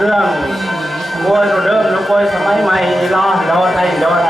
เรื่องกล้วยเริ่มลูกล้วยสมัยใหม่รอรอไทยรอนะ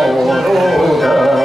นา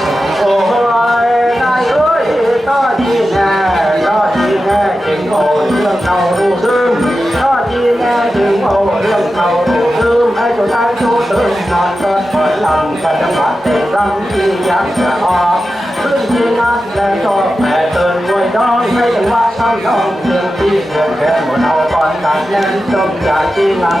ตือนมวยน้องให้จังหวะทำน้องเรื่องที่เรื่องแค่หมดเอาก่อนการเล่นจงจากที่นัด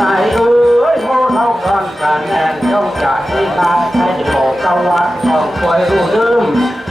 นายเอ้ยโมเราก่อนการแน่นจงจากที่นัดให้บอกเจ้าวัดของควยรู้ลืม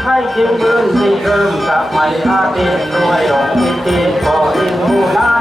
ให้จึงยืนที่เดิมกับไม่อาเดียด้วยหลงทิตีขออินหูไล่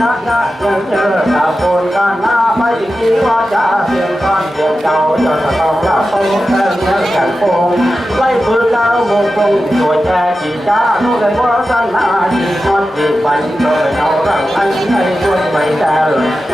นักนักเจอเจอตาโคนกันหน้าไม่คิดว่าจะเสียงก้อนเพียงเก่าจะต้องละโป้แทนเงินแก่โปงไล่ปืนดาวมงคงตัวแจกีจ้าโน่นเลยว่าสันหาที่นอนที่บันโดยเอาร่างอันให้ด้วยไม่แต่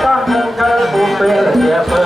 ต้งเงินเกินผู้เป็นเสียเปิด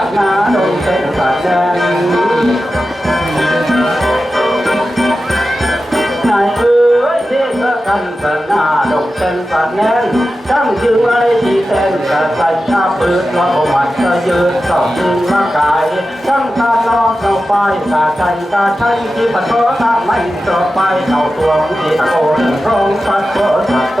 ยืนสองยืนมางกายทั้งตาลองเข้าไปตาใจตาใช้ที่ปะโถตาไม่ต่อไปเข้าตัวที่ตะโกนร้องปัดโถสัตโต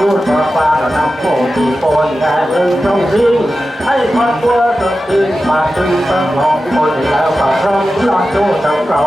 ยูต่อฟ้าเรานำโพที่โปนแก่เอิงตรงริงให้ความกลัวสดชื่นมาตึงตั้งหองคนแล้วก็ร้องรอดโจ้เจ้าเรา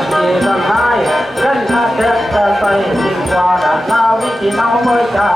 รอหลายทีทั้งให้เล่นทาเกิดแต่ใส่สิ่งกว่าดันนาวิธีน้องเมื่อจ่า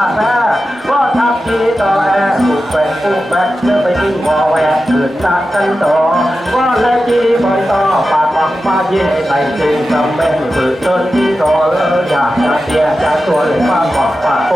าแพ้ว่าทับทีต่อแอผูกแปะผูกแปะเลื่อไปทิ้งบ่อแวกเกิดจากกันต่อว่าและจีบอยต่อปากปักมาเย่ใส่จึงจำเป็นฝึกจนที่ต่อเลยอยากจะเสียจะตัวเลยมาบอกปากโต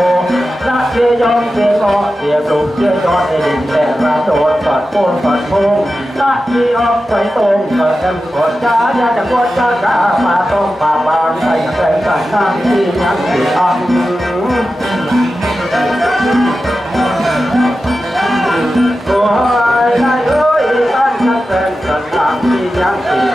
รักเสียยอมเสียกอเสียปลุกเสียยอดไอ้ดินแต่ระโดดปัดโป้นปัดพงรักที่ออกไปตรงเกิดแอมกดจ้าอยากจะกดจ้ากามาต้องป่าบานใส่แฟนกันน้ำที่ยังสีอ่อ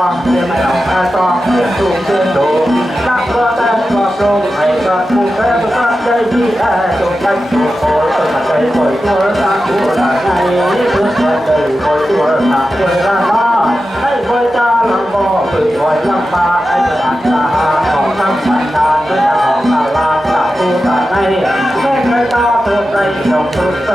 ยังสีอ่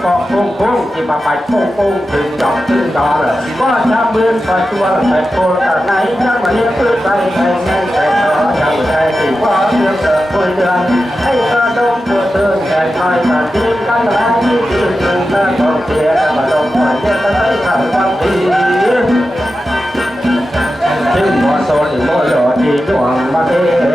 เกาะพุ่งพุ่งที่มาไปพุ่งพุ่งถึงดอกถึงดอกเลยก็จะมือประตัวแต่โกรธไหนจะมาเรียกเพื่อใจแทงแทง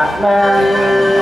Batman.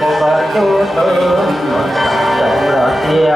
ตูติมสำหรับเสีย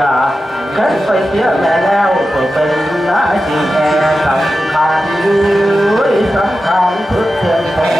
ฉันไปเสียแม่แล้วก็เป็นน้าที่แม่สำคัญด้วยสำคัญทุกเทียนแท้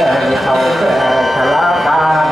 เขาแก่ชะลาตัม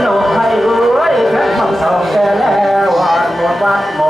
โลกให้รวยแค่มังสองแก่แล้ววันหมดวันหม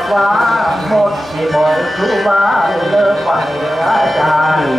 ดวัาหมดที่หมดทุกวัานเลิกไปอาจารย์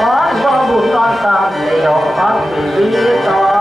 อ้อนว่าบุญตอนตามในดอกพักปีต่อ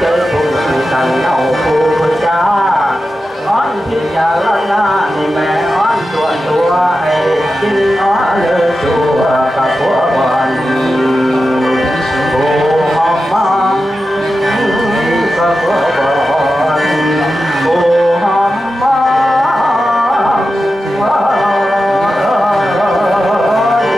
Cara untuk.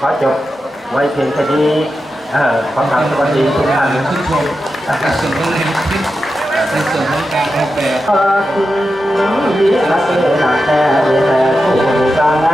ขอจบไว้เพียงแค่นี้คำถามสวัสดีทุกท่านที่ชมในส่วนของในคลิปในส่วนของการออกแบบวิลาเสนาแต่แต่ผู้สร้างไง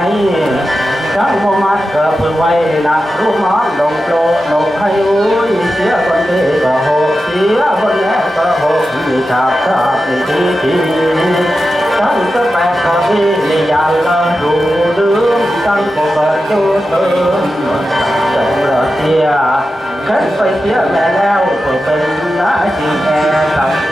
เจ้าโมมัดเกิดเพื่อไว้นักรูปมอนลงโปลงให้อุ้ยเสีย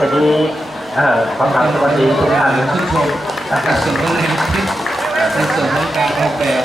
สวัสดีคำถามสวัสดีทุกท่านชื่นชมใองเรีนที่เป็นส่วนของการออกแบบ